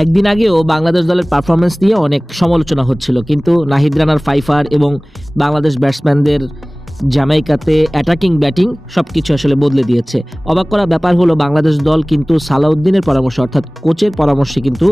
একদিন আগেও বাংলাদেশ দলের পারফরমেন্স নিয়ে অনেক সমালোচনা হচ্ছিল। কিন্তু নাহিদ রানার ফাইফার এবং বাংলাদেশ ব্যাটসম্যানদের জামাইকাতে অ্যাটাকিং ব্যাটিং সব কিছু আসলে বদলে দিয়েছে। অবাক করা ব্যাপার হলো, বাংলাদেশ দল কিন্তু সালাউদ্দিনের পরামর্শ, অর্থাৎ কোচের পরামর্শে কিন্তু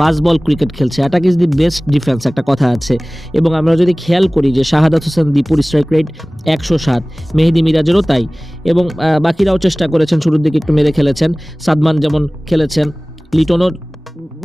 বাস বল ক্রিকেট খেলছে। Attack is the best defence একটা কথা আছে। এবং আমরা যদি খেয়াল করি যে শাহাদাত হোসেন দীপুর স্ট্রাইক রেট একশো সাত, মেহেদি মিরাজেরও তাই। এবং বাকিরাও চেষ্টা করেছেন, শুরুর দিকে একটু মেরে খেলেছেন। সাদমান যেমন খেলেছেন, লিটনও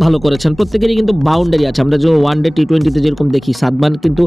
ভালো করেছেন। প্রত্যেকেরই কিন্তু বাউন্ডারি আছে। আমরা যে ওয়ান ডে টি টোয়েন্টিতে যেরকম দেখি, সাদমান কিন্তু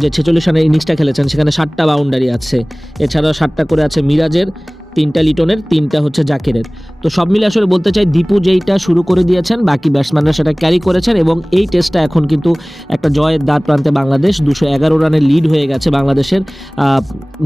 যে ছেচল্লিশ রানের ইনিংসটা খেলেছেন, সেখানে ষাটটা বাউন্ডারি আছে। এছাড়াও ষাটটা করে আছে মিরাজের। তিনটা লিটনের, তিনটা হচ্ছে জাকিরের। তো সব মিলে আসলে বলতে চাই, দীপু যেইটা শুরু করে দিয়েছেন, বাকি ব্যাটসম্যানরা সেটা ক্যারি করেছেন এবং এই টেস্টটা এখন কিন্তু একটা জয়ের দ্বার প্রান্তে বাংলাদেশ, দুশো এগারো রানের লিড হয়ে গেছে বাংলাদেশের।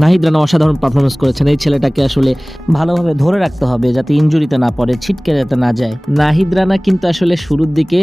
নাহিদ রানা অসাধারণ পারফরমেন্স করেছেন। এই ছেলেটাকে আসলে ভালোভাবে ধরে রাখতে হবে যাতে ইঞ্জুরিতে না পড়ে ছিটকে যেতে না যায়। নাহিদ রানা কিন্তু আসলে শুরুর দিকে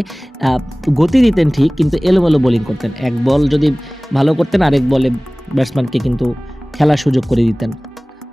গতি দিতেন ঠিক, কিন্তু এলোমেলো বোলিং করতেন। এক বল যদি ভালো করতেন, আরেক বলে ব্যাটসম্যানকে কিন্তু খেলার সুযোগ করে দিতেন।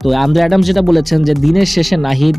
তো আন্দ্রে অ্যাডামস যেটা বলেছেন যে দিনের শেষে নাহিদ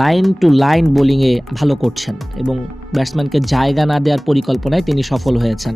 লাইন টু লাইন বোলিংয়ে ভালো করছেন এবং ব্যাটসম্যানকে জায়গা না দেওয়ার পরিকল্পনায় তিনি সফল হয়েছেন।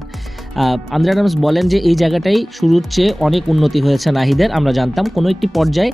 আন্দ্রে অ্যাডামস বলেন যে এই জায়গাটাই শুরুর চেয়ে অনেক উন্নতি হয়েছে নাহিদের, আমরা জানতাম কোনো একটি পর্যায়ে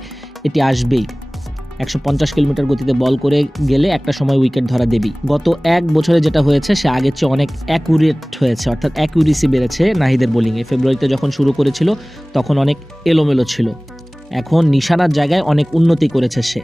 এটি আসবেই। একশো পঞ্চাশ কিলোমিটার গতিতে বল করে গেলে একটা সময় উইকেট ধরা দেবি গত এক বছরে যেটা হয়েছে, সে আগের চেয়ে অনেক অ্যাকুরেট হয়েছে, অর্থাৎ অ্যাকুরেসি বেড়েছে নাহিদের বোলিংয়ে ফেব্রুয়ারিতে যখন শুরু করেছিল, তখন অনেক এলোমেলো ছিল। এখন নিশানার জায়গায় অনেক উন্নতি করেছে সে।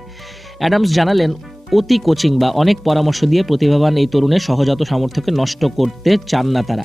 অ্যাডামস জানালেন, অতি কোচিং বা অনেক পরামর্শ দিয়ে প্রতিভাবান এই তরুণের সহজাত সামর্থ্যকে নষ্ট করতে চান না তারা।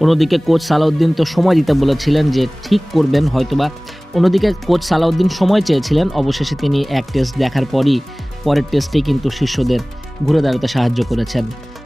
অন্যদিকে কোচ সালাউদ্দিন তো সময় দিতে বলেছিলেন যে ঠিক করবেন, হয়তোবা অন্যদিকে কোচ সালাউদ্দিন সময় চেয়েছিলেন। অবশেষে তিনি এক টেস্ট দেখার পরই পরের টেস্টেই কিন্তু শিষ্যদের ঘুরে দাঁড়াতে সাহায্য করেছেন।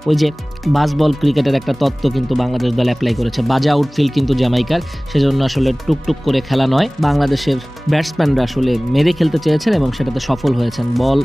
ওই যে বাস বল ক্রিকেটের একটা তত্ত্ব কিন্তু বাংলাদেশ দল অ্যাপ্লাই করেছে। বাজে আউটফিল্ড কিন্তু জ্যামাইকার সেজন্য আসলে টুকটুক করে খেলা নয়। বাংলাদেশের ব্যাটসম্যানরা আসলে মেরে খেলতে চেয়েছেন এবং সেটাতে সফল হয়েছেন। বল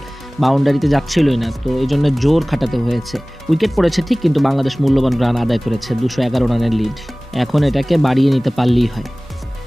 বাউন্ডারিতে যাচ্ছিলই না, তো এই জন্য জোর খাটাতে হয়েছে। উইকেট পড়েছে ঠিক, কিন্তু বাংলাদেশ মূল্যবান রান আদায় করেছে। দুশো এগারো রানের লিড এখন এটাকে বাড়িয়ে নিতে পারলেই হয়।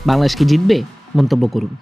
বাংলাদেশ কি জিতবে? মন্তব্য করুন।